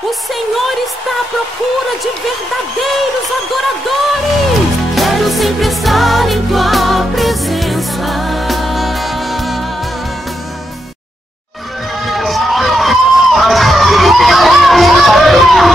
O Senhor está à procura de verdadeiros adoradores. Quero sempre estar em tua presença.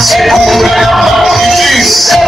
C'est pour la mort du juste.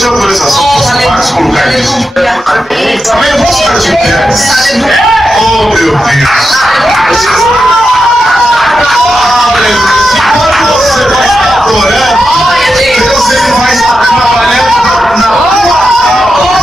Pedir autorização para os pais colocarem isso de pé. Amém? Vamos ficar de pé. Oh, meu Deus. Aleluia. Enquanto você vai estar adorando, Deus ele vai estar trabalhando na tua alma.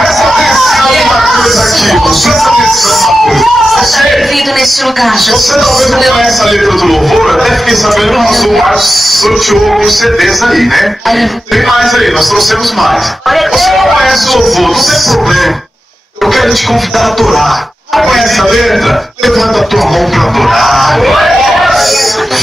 Presta atenção numa coisa aqui. Presta atenção numa coisa. Bem-vindo nesse lugar, Jesus. Você talvez não conhece a letra do louvor, até fiquei sabendo Marcos sorteou alguns CDs aí, né? Tem mais aí, nós trouxemos mais. Você não conhece o louvor, não tem problema. Eu quero te convidar a adorar. Não conhece a letra? Levanta a tua mão para adorar.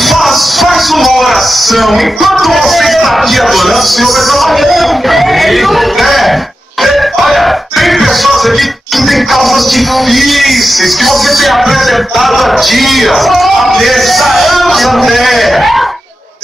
Faz, faz uma oração. Enquanto você está aqui adorando, o Senhor vai trabalhando. É. É, Olha, tem pessoas aqui que têm causas difíceis, que você tem apresentado há dias, há meses, há anos terra.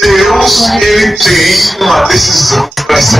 Deus ele tem uma decisão para essa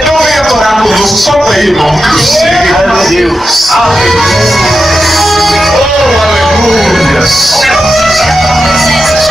Então venha adorar conosco, só para aí, irmão, que eu chegue para Deus. Aleluia. Oh, aleluia.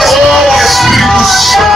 Oh, Espírito Santo.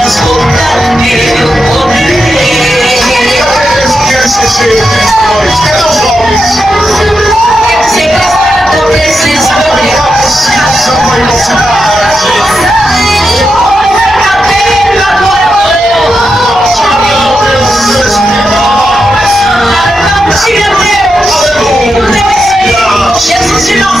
You know.